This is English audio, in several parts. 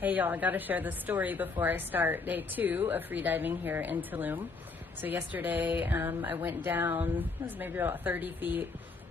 Hey y'all, I gotta share the story before I start day two of freediving here in Tulum. So yesterday um, I went down, it was maybe about 30 feet,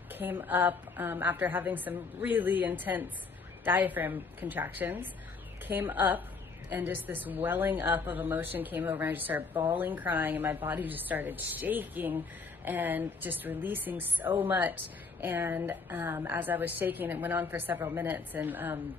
came up um, after having some really intense diaphragm contractions, came up and just this welling up of emotion came over and I just started bawling, crying and my body just started shaking and just releasing so much. And um, as I was shaking, it went on for several minutes and um,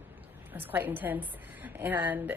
it was quite intense. And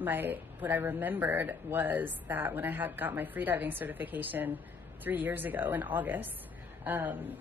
my what I remembered was that when I had got my freediving certification three years ago in August, um,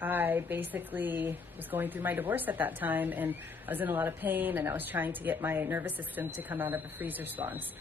I basically was going through my divorce at that time and I was in a lot of pain and I was trying to get my nervous system to come out of a freeze response.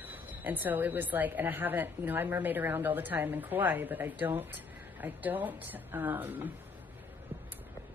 And so it was like, and I haven't, you know, I mermaid around all the time in Kauai, but I don't, I don't, um,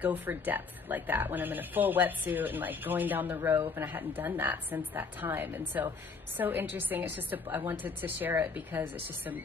go for depth like that when I'm in a full wetsuit and like going down the rope and I hadn't done that since that time. And so, so interesting. It's just, a, I wanted to share it because it's just an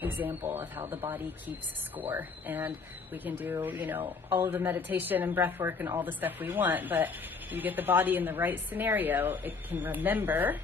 example of how the body keeps score and we can do, you know, all of the meditation and breath work and all the stuff we want, but you get the body in the right scenario, it can remember,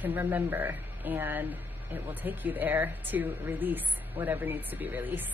can remember, and it will take you there to release whatever needs to be released.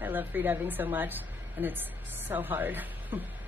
I love freediving so much and it's so hard.